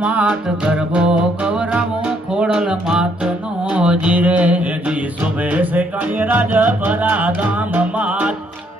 માત ગરબો કવરાવો ખોડલ માત નો જીરે. એજી શોભે સે કાંઈ રાજ પરા ધામ માત.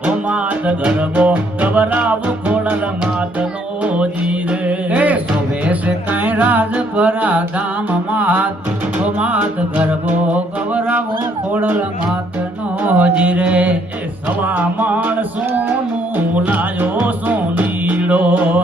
ઓ માત ગરબો કવરાવો ખોડલ માત નો જીરે. હે શોભે સે કાંઈ રાજ પરા ધામ માત. ઓ માત ગરબો કવરાવો ખોડલ માત નો જીરે. એ સવા માણસોનું લાયો સોનીડો.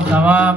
સવા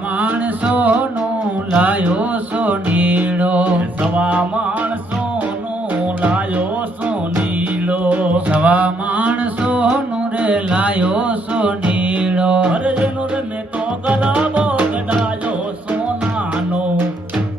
લાયો સોનીડો સવા માણસોનું લાયો સોનીડો સવા માણસો નું રે લાયો સોનીડો અરજનો રે મેં તો ગરબો ગડાયો સોનાનો.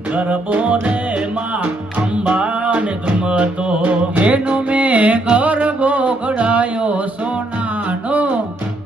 ગરબો રે માં અંબાને ગમતો. એનું મેં ગરબો ઘડાયો સોનાનો.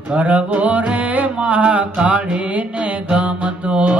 ગરબો રે મહાકાળીને ગમતો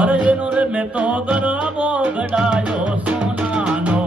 અરજનો રે મેં તો ગરબો ગડાયો સોનાનો.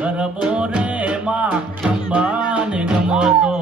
ગરબો રે માં અંબાને ગમતો.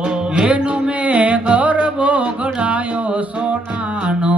એનું મેં ગરબો ઘડાયો સોનાનો.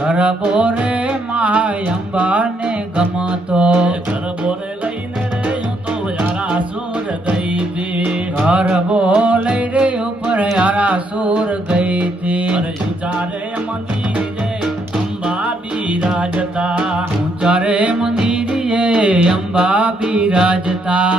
ગરબો રે મહાયંબાને ગમતો. ગરબો રે લઈને રે હું તો યારા સુર ગઈ હતી. ગરબો લઈ રે ઉપર યારા સુર ગઈ હતી. અરે ઉચારે મંદિરે બિરાજતા. ઊંચા રે મંદિરે અંબા બિરાજતા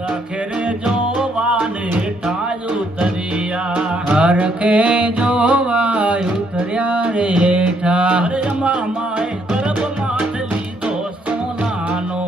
રખે રે જોવાને ટાજ ઉતર્યા. હરખે જોવા ઉતર્યા રે હેઠા. અરે અંબા માય ગરબ માથ લીધો સોનાનો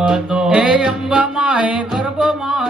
માં ગમતો હે અંબા માએ ગરબો માં